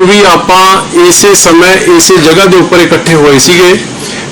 ਵੀ ਆਪਾਂ ਇਸੇ ਸਮੇਂ, ਇਸੇ ਜਗ੍ਹਾ ਦੇ ਉੱਪਰ ਇਕੱਠੇ ਹੋਏ ਸੀਗੇ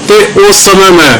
ਤੇ ਉਸ ਸਮੇਂ ਮੈਂ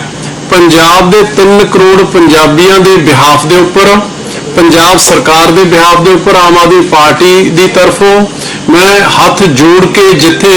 ਪੰਜਾਬ ਦੇ 3 ਕਰੋੜ ਪੰਜਾਬੀਆਂ ਦੇ ਬਿਹਾਫ ਦੇ ਉੱਪਰ, ਪੰਜਾਬ ਸਰਕਾਰ ਦੇ ਬਿਹਾਫ ਦੇ ਉੱਪਰ, ਆਮ ਆਦਮੀ ਪਾਰਟੀ ਦੀ ਤਰਫੋਂ ਮੈਂ ਹੱਥ ਜੋੜ ਕੇ ਜਿੱਥੇ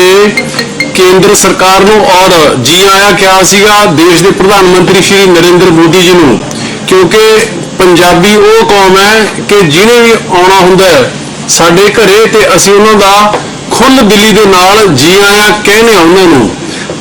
ਕੇਂਦਰ ਸਰਕਾਰ ਨੂੰ ਔਰ ਜੀ ਆਇਆ ਕਿਹਾ ਸੀਗਾ, ਦੇਸ਼ ਦੇ ਪ੍ਰਧਾਨ ਮੰਤਰੀ ਸ਼੍ਰੀ ਨਰਿੰਦਰ ਮੋਦੀ ਜੀ ਨੂੰ, ਕਿਉਂਕਿ ਪੰਜਾਬੀ ਉਹ ਕੌਮ ਹੈ ਕਿ ਜਿਹਨੇ ਵੀ ਆਉਣਾ ਹੁੰਦਾ ਹੈ ਸਾਡੇ ਘਰੇ ਤੇ ਅਸੀਂ ਉਹਨਾਂ ਦਾ ਖੁੱਲ ਦਿਲੀ ਦੇ ਨਾਲ ਜੀ ਆਇਆਂ ਕਹਿੰਦੇ ਉਹਨਾਂ ਨੂੰ।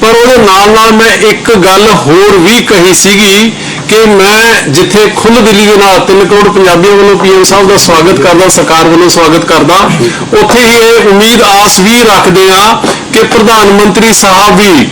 ਪਰ ਉਹਦੇ ਨਾਲ ਨਾਲ ਮੈਂ ਇੱਕ ਗੱਲ ਹੋਰ ਵੀ ਕਹੀ ਸੀਗੀ ਕਿ ਮੈਂ ਜਿੱਥੇ ਖੁੱਲ ਦਿਲੀ ਦੇ ਨਾਲ 3 ਕਰੋੜ ਪੰਜਾਬੀਆਂ ਵੱਲੋਂ ਪੀਐਮ ਸਾਹਿਬ ਦਾ ਸਵਾਗਤ ਕਰਦਾ, ਸਰਕਾਰ ਵੱਲੋਂ ਸਵਾਗਤ ਕਰਦਾ, ਉੱਥੇ ਹੀ ਇਹ ਉਮੀਦ ਆਸ ਵੀ ਰੱਖਦੇ ਆ ਕਿ ਪ੍ਰਧਾਨ ਮੰਤਰੀ ਸਾਹਿਬ ਵੀ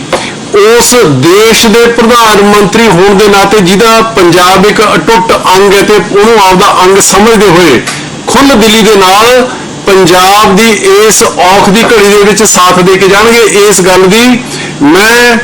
ਉਸ ਦੇਸ਼ ਦੇ ਪ੍ਰਧਾਨ ਮੰਤਰੀ ਹੋਣ ਦੇ ਨਾਤੇ ਜਿਹਦਾ ਪੰਜਾਬ ਇੱਕ ਅਟੁੱਟ ਅੰਗ ਹੈ ਤੇ ਉਹਨੂੰ ਆਪਦਾ ਅੰਗ ਸਮਝਦੇ ਹੋਏ ਖੁੱਲ ਦਿਲੀ ਦੇ ਨਾਲ ਪੰਜਾਬ ਦੀ ਇਸ ਔਖ ਦੀ ਘੜੀ ਦੇ ਵਿੱਚ ਸਾਥ ਦੇ ਕੇ ਜਾਣਗੇ। ਇਸ ਗੱਲ ਦੀ ਮੈਂ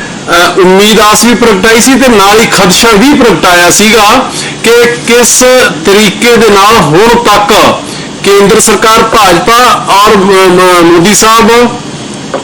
ਉਮੀਦ ਆਸ ਵੀ ਪ੍ਰਗਟਾਈ ਸੀ ਤੇ ਨਾਲ ਹੀ ਖਦਸ਼ਾ ਵੀ ਪ੍ਰਗਟਾਇਆ ਸੀਗਾ ਕਿ ਕਿਸ ਤਰੀਕੇ ਦੇ ਨਾਲ ਹੁਣ ਤੱਕ ਕੇਂਦਰ ਸਰਕਾਰ, ਭਾਜਪਾ ਔਰ ਮੋਦੀ ਸਾਹਿਬ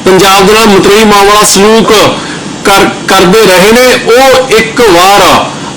ਪੰਜਾਬ ਦੇ ਨਾਲ ਮਤਰੇਈ ਮਾਂ ਵਾਲਾ ਸਲੂਕ ਕਰਦੇ ਰਹੇ ਨੇ। ਉਹ ਇੱਕ ਵਾਰ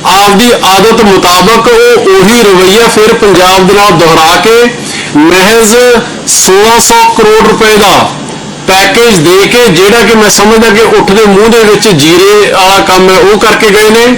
ਆਪਦੀ ਆਦਤ ਮੁਤਾਬਕ ਉਹ ਉਹੀ ਰਵਈਆ ਫਿਰ ਪੰਜਾਬ ਦੇ ਨਾਲ ਦੁਹਰਾ ਕੇ ਮਹਿਜ਼ 1600 ਕਰੋੜ ਰੁਪਏ ਦਾ ਪੈਕੇਜ ਦੇ ਕੇ ਜਿਹੜਾ ਕਿ ਮੈਂ ਸਮਝਦਾ ਕਿ ਉੱਠ ਦੇ ਮੂੰਹ ਦੇ ਵਿੱਚ ਜੀਰੇ ਵਾਲਾ ਕੰਮ ਹੈ ਉਹ ਕਰਕੇ ਗਏ ਨੇ।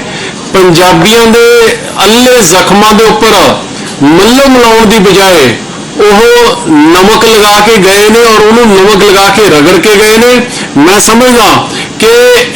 ਪੰਜਾਬੀਆਂ ਦੇ ਅੱਲੇ ਜ਼ਖਮਾਂ ਦੇ ਉੱਪਰ ਮੱਲਮ ਲਾਉਣ ਦੀ ਬਜਾਏ ਉਹ ਨਮਕ ਲਗਾ ਕੇ ਗਏ ਨੇ ਔਰ ਉਹਨੂੰ ਨਮਕ ਲਗਾ ਕੇ ਰਗੜ ਕੇ ਗਏ ਨੇ। ਮੈਂ ਸਮਝਦਾ ਕਿ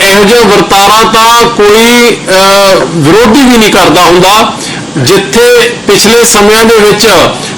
ਇਹੋ ਜਿਹਾ ਵਰਤਾਰਾ ਤਾਂ ਕੋਈ ਅਹ, ਵਿਰੋਧੀ ਵੀ ਨਹੀਂ ਕਰਦਾ ਹੁੰਦਾ। ਜਿੱਥੇ ਪਿਛਲੇ ਸਮਿਆਂ ਦੇ ਵਿੱਚ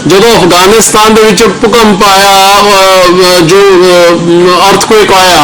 ਜਦੋਂ ਅਫਗਾਨਿਸਤਾਨ ਦੇ ਵਿੱਚ ਭੂਕੰਪ ਆਇਆ ਜੋ ਅਰਥਕੁਏਕ ਆਇਆ,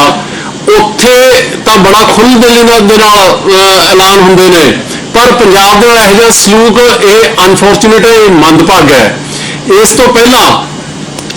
ਉੱਥੇ ਤਾਂ ਬੜਾ ਖੁੱਲ੍ਹ ਦਿਲੀ ਨਾਲ ਐਲਾਨ ਹੁੰਦੇ ਨੇ। ਪਰ ਪੰਜਾਬ ਦੇ ਨਾਲ ਜਿਹਾ ਸਲੂਕ ਇਹ ਅਨਫੋਰਚੂਨੇਟ ਹੈ ਮੰਦਭਾਗਾ ਹੈ। ਇਸ ਤੋਂ ਪਹਿਲਾਂ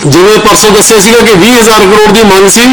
ਜਿਵੇਂ ਪਰਸੋਂ ਦੱਸਿਆ ਸੀਗਾ ਕਿ 20000 ਕਰੋੜ ਦੀ ਮੰਗ ਸੀ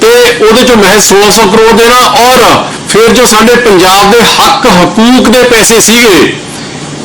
ਤੇ ਉਹਦੇ ਚੋਂ ਮਹਿਜ਼ 1600 ਕਰੋੜ ਦੇਣਾ ਔਰ ਫਿਰ ਜੋ ਸਾਡੇ ਪੰਜਾਬ ਦੇ ਹੱਕ ਹਕੂਕ ਦੇ ਪੈਸੇ ਸੀਗੇ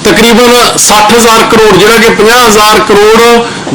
ਤਕਰੀਬਨ 60000 ਕਰੋੜ, ਜਿਹੜਾ ਕਿ 50000 ਕਰੋੜ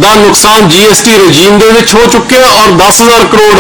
ਦਾ ਨੁਕਸਾਨ ਜੀਐਸਟੀ ਰਜੀਮ ਦੇ ਵਿੱਚ ਹੋ ਚੁੱਕਿਆ ਔਰ 10000 ਕਰੋੜ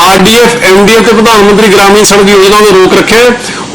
ਆਰਡੀਐਫ ਐਮਡੀਐਫ ਤੇ ਪ੍ਰਧਾਨ ਮੰਤਰੀ ਗ੍ਰਾਮੀਣ ਸੜਕ ਯੋਜਨਾ ਦੇ ਰੋਕ ਰੱਖੇ।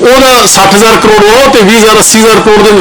ਉਹਦਾ 60000 ਕਰੋੜ ਉਹ ਤੇ 20000 80000 ਕਰੋੜ ਦੇ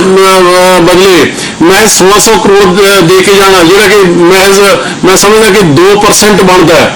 ਬਦਲੇ ਮੈਂ 1600 ਕਰੋੜ ਦੇ ਕੇ ਜਾਣਾ, ਜਿਹੜਾ ਕਿ ਮਹਿਜ਼ ਮੈਂ ਸਮਝਦਾ ਕਿ 2% ਬਣਦਾ ਹੈ।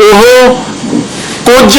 ਉਹ ਕੁਝ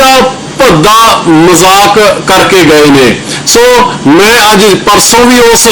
ਭੱਦਾ ਮਜ਼ਾਕ ਕਰਕੇ ਗਏ ਨੇ। ਸੋ ਮੈਂ ਅੱਜ ਪਰਸੋਂ ਵੀ ਉਸ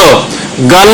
ਗੱਲ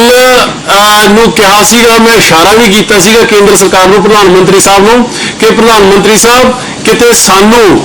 ਅਹ, ਨੂੰ ਕਿਹਾ ਸੀਗਾ ਮੈਂ ਇਸ਼ਾਰਾ ਵੀ ਕੀਤਾ ਸੀਗਾ ਕੇਂਦਰ ਸਰਕਾਰ ਨੂੰ ਪ੍ਰਧਾਨ ਮੰਤਰੀ ਸਾਹਿਬ ਨੂੰ ਕਿ ਪ੍ਰਧਾਨ ਮੰਤਰੀ ਸਾਹਿਬ ਕਿਤੇ ਸਾਨੂੰ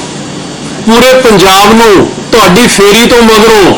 ਪੂਰੇ ਪੰਜਾਬ ਨੂੰ ਤੁਹਾਡੀ ਫੇਰੀ ਤੋਂ ਮਗਰੋਂ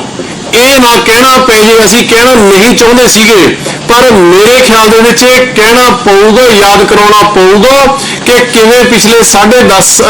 ਇਹ ਨਾ ਕਹਿਣਾ ਪੈ ਜੇ ਅਸੀਂ ਕਹਿਣਾ ਨਹੀਂ ਚਾਹੁੰਦੇ ਸੀਗੇ ਪਰ ਮੇਰੇ ਖਿਆਲ ਦੇ ਵਿੱਚ ਇਹ ਕਹਿਣਾ ਪਊਗਾ ਯਾਦ ਕਰਾਉਣਾ ਪਊਗਾ ਕਿ ਕਿਵੇਂ ਪਿਛਲੇ 10.5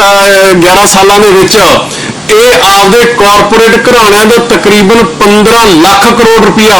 11 ਸਾਲਾਂ ਦੇ ਵਿੱਚ ਇਹ ਆਪਦੇ ਕਾਰਪੋਰੇਟ ਘਰਾਣਿਆਂ ਦਾ ਤਕਰੀਬਨ 15 ਲੱਖ ਕਰੋੜ ਰੁਪਇਆ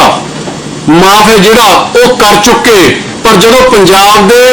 ਮਾਫ ਹੈ ਜਿਹੜਾ ਉਹ ਕਰ ਚੁੱਕੇ। ਪਰ ਜਦੋਂ ਪੰਜਾਬ ਦੇ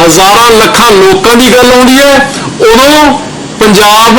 ਹਜ਼ਾਰਾਂ ਲੱਖਾਂ ਲੋਕਾਂ ਦੀ ਗੱਲ ਆਉਂਦੀ ਹੈ ਉਦੋਂ ਪੰਜਾਬ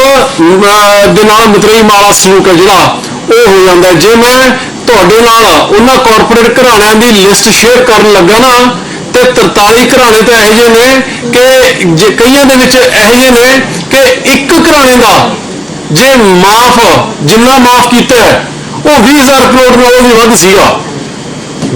ਦੇ ਨਾਲ ਮਤਰੇਈ ਮਾਲਾ ਸਲੂਕ ਹੈ ਜਿਹੜਾ ਉਹ ਹੋ ਜਾਂਦਾ ਜੇ ਮੈਂ ਤੁਹਾਡੇ ਨਾਲ ਉਹਨਾਂ ਕਾਰਪੋਰੇਟ ਘਰਾਣਿਆਂ ਦੀ ਲਿਸਟ ਸ਼ੇਅਰ ਕਰਨ ਲੱਗਾ ਨਾ ਤੇ 43 ਘਰਾਣੇ ਤਾਂ ਇਹੋ ਜਿਹੇ ਨੇ ਕਿ ਕਈਆਂ ਦੇ ਵਿੱਚ ਇਹੋ ਜਿਹੇ ਨੇ ਕਿ ਇੱਕ ਘਰਾਣੇ ਦਾ ਜੇ ਮਾਫ ਜਿੰਨਾ ਮਾਫ ਕੀਤਾ ਹੈ, ਉਹ 20000 ਕਰੋੜ ਨਾਲੋਂ ਵੀ ਵੱਧ ਸੀਗਾ।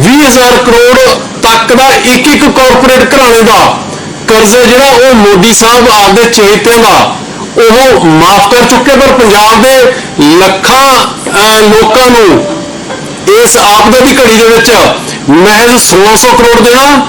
20000 ਕਰੋੜ ਤੱਕ ਦਾ ਇੱਕ ਇੱਕ ਕਾਰਪੋਰੇਟ ਘਰਾਣੇ ਦਾ ਕਰਜ਼ਾ ਜਿਹੜਾ ਉਹ ਮੋਦੀ ਸਾਹਿਬ ਆਪਦੇ ਚੇਤਿਆਂ ਦਾ ਉਹ ਮਾਫ ਕਰ ਚੁੱਕੇ ਪਰ ਪੰਜਾਬ ਦੇ ਲੱਖਾਂ ਲੋਕਾਂ ਨੂੰ ਇਸ ਆਪਦਾ ਦੀ ਘੜੀ ਦੇ ਵਿੱਚ ਮਹਿਜ਼ 1600 ਕਰੋੜ ਦੇਣਾ,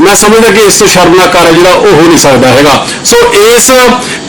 ਮੈਂ ਸਮਝਦਾ ਕਿ ਇਸ ਤੋਂ ਸ਼ਰਮਨਾਕ ਕਾਰਜ ਜਿਹੜਾ ਉਹ ਹੋ ਨਹੀਂ ਸਕਦਾ ਹੈਗਾ। ਸੋ ਇਸ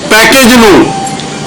ਪੈਕੇਜ ਨੂੰ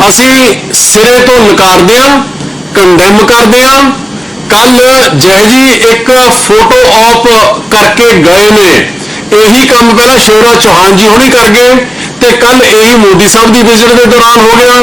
ਅਸੀਂ ਸਿਰੇ ਤੋਂ ਨਕਾਰਦੇ ਹਾਂ ਕੰਡੈਮ ਕਰਦੇ ਹਾਂ ਕੱਲ ਜੈ ਜੀ ਇੱਕ ਫੋਟੋ ਆਪ ਕਰਕੇ ਗਏ ਨੇ। ਇਹੀ ਕੰਮ ਪਹਿਲਾਂ ਸ਼ਿਵਰਾਜ ਚੌਹਾਨ ਜੀ ਹੁਣੀ ਕਰ ਗਏ ਤੇ ਕੱਲ ਇਹੀ ਮੋਦੀ ਸਾਹਿਬ ਦੀ ਵਿਜ਼ਿਟ ਦੇ ਦੌਰਾਨ ਹੋ ਗਿਆ।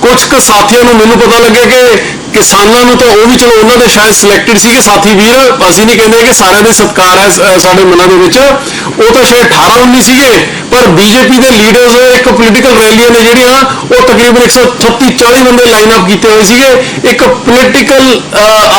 ਕੁਝ ਕੁ ਸਾਥੀਆਂ ਨੂੰ ਮੈਨੂੰ ਪਤਾ ਲੱਗਿਆ ਕਿ ਕਿਸਾਨਾਂ ਨੂੰ ਤਾਂ ਉਹ ਵੀ ਚਲੋ, ਉਹਨਾਂ ਦੇ ਸ਼ਾਇਦ ਸਿਲੈਕਟਡ ਸੀਗੇ ਸਾਥੀ ਵੀਰ। ਅਸੀਂ ਨਹੀਂ ਕਹਿੰਦੇ ਕਿ ਸਾਰਿਆਂ ਦੇ ਸਤਿਕਾਰ ਹੈ ਸਾਡੇ ਮਨਾਂ ਦੇ ਵਿੱਚ। ਉਹ ਤਾਂ ਸ਼ਾਇਦ 18 19 ਸੀਗੇ। ਪਰ ਬੀਜੇਪੀ ਦੇ ਲੀਡਰਸ ਇੱਕ ਪੋਲੀਟੀਕਲ ਰੈਲੀਆਂ ਨੇ ਜਿਹੜੀਆਂ ਉਹ ਤਕਰੀਬਨ 136 40 ਬੰਦੇ ਲਾਈਨ ਅਪ ਕੀਤੇ ਹੋਏ ਸੀਗੇ। ਇੱਕ ਪੋਲੀਟੀਕਲ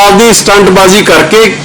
ਆਪਦੀ ਸਟੰਟਬਾਜ਼ੀ ਕਰਕੇ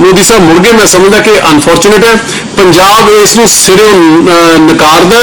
ਮੋਦੀ ਸਾਹਿਬ ਮੁੜ ਗਏ। ਮੈਂ ਸਮਝਦਾ ਕਿ ਅਨਫੋਰਚੂਨੇਟ ਹੈ। ਪੰਜਾਬ ਇਸ ਨੂੰ ਸਿਰੋਂ ਅਹ, ਨਕਾਰਦਾ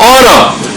ਔਰ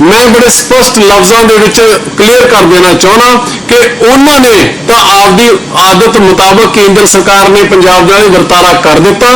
ਮੈਂ ਬੜੇ ਸਪਸ਼ਟ ਲਫ਼ਜ਼ਾਂ ਦੇ ਵਿੱਚ ਕਲੀਅਰ ਕਰ ਦੇਣਾ ਚਾਹਣਾ ਕਿ ਉਹਨਾਂ ਨੇ ਤਾਂ ਆਪਦੀ ਆਦਤ ਮੁਤਾਬਕ ਕੇਂਦਰ ਸਰਕਾਰ ਨੇ ਪੰਜਾਬ ਨਾਲ ਵਰਤਾਰਾ ਕਰ ਦਿੱਤਾ।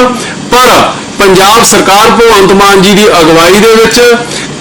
ਪਰ ਪੰਜਾਬ ਸਰਕਾਰ ਭਗਵੰਤ ਮਾਨ ਜੀ ਦੀ ਅਗਵਾਈ ਦੇ ਵਿੱਚ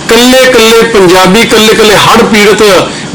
ਕੱਲੇ ਕੱਲੇ ਪੰਜਾਬੀ ਕੱਲੇ ਕੱਲੇ ਹੜ੍ਹ ਪੀੜਤ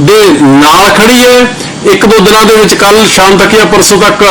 ਦੇ ਨਾਲ ਖੜੀ ਹੈ। ਇੱਕ ਦੋ ਦਿਨਾਂ ਦੇ ਵਿੱਚ ਕੱਲ ਸ਼ਾਮ ਤੱਕ ਜਾਂ ਪਰਸੋਂ ਤੱਕ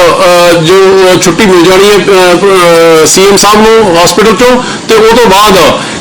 ਜੋ ਛੁੱਟੀ ਮਿਲ ਜਾਣੀ ਹੈ ਸੀਐਮ ਸਾਹਿਬ ਨੂੰ ਹਸਪੀਟਲ ਤੋਂ ਤੇ ਉਹ ਤੋਂ ਬਾਅਦ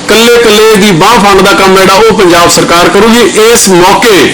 ਕੱਲੇ ਕੱਲੇ ਦੀ ਬਾਹ ਫੰਡ ਦਾ ਕੰਮ ਜਿਹੜਾ ਉਹ ਪੰਜਾਬ ਸਰਕਾਰ ਕਰੂਗੀ। ਇਸ ਮੌਕੇ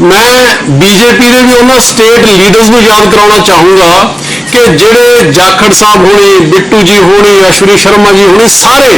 ਮੈਂ ਬੀਜੇਪੀ ਦੇ ਵੀ ਉਹਨਾਂ ਸਟੇਟ ਲੀਡਰਸ ਨੂੰ ਯਾਦ ਕਰਾਉਣਾ ਚਾਹੂੰਗਾ ਕਿ ਜਿਹੜੇ ਜਾਖੜ ਸਾਹਿਬ ਹੋਣੀ, ਬਿੱਟੂ ਜੀ ਹੋਣੀ ਅਸ਼ਵਨੀ ਸ਼ਰਮਾ ਜੀ ਹੋਣੀ, ਸਾਰੇ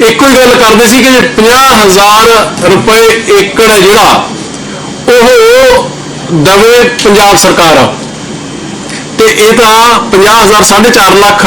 ਇੱਕੋ ਹੀ ਗੱਲ ਕਰਦੇ ਸੀ ਕਿ 50000 ਰੁਪਏ ਏਕੜ ਜਿਹੜਾ, ਉਹ ਦਵੇ ਪੰਜਾਬ ਸਰਕਾਰ। ਤੇ ਇਹ ਤਾਂ 50000 4.5 ਲੱਖ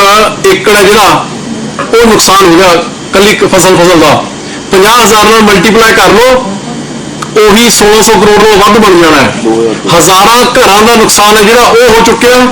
ਏਕੜ ਹੈ ਜਿਹੜਾ, ਉਹ ਨੁਕਸਾਨ ਹੋ ਗਿਆ ਕੱਲੀ ਫਸਲ ਫਸਲ ਦਾ। 50000 ਨਾਲ ਮਲਟੀਪਲਾਈ ਕਰ ਲਓ, ਉਹੀ 1600 ਕਰੋੜ ਤੋਂ ਵੱਧ ਬਣ ਜਾਣਾ ਹੈ। ਹਜ਼ਾਰਾਂ ਘਰਾਂ ਦਾ ਨੁਕਸਾਨ ਹੈ ਜਿਹੜਾ, ਉਹ ਹੋ ਚੁੱਕਿਆ।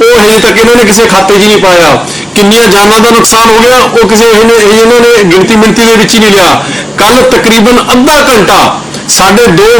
ਉਹ ਹਜੇ ਤੱਕ ਇਹਨਾਂ ਨੇ ਕਿਸੇ ਖਾਤੇ 'ਚ ਹੀ ਨਹੀਂ ਪਾਇਆ। ਕਿੰਨੀਆਂ ਜਾਨਾਂ ਦਾ ਨੁਕਸਾਨ ਹੋ ਗਿਆ, ਉਹ ਕਿਸੇ ਇਹਨੇ ਇਹ ਇਹਨਾਂ ਨੇ ਗਿਣਤੀ ਮਿਣਤੀ ਦੇ ਵਿੱਚ ਹੀ ਨਹੀਂ ਲਿਆ। ਕੱਲ ਤਕਰੀਬਨ ਅੱਧਾ ਘੰਟਾ ਸਾਡੇ ਦੋ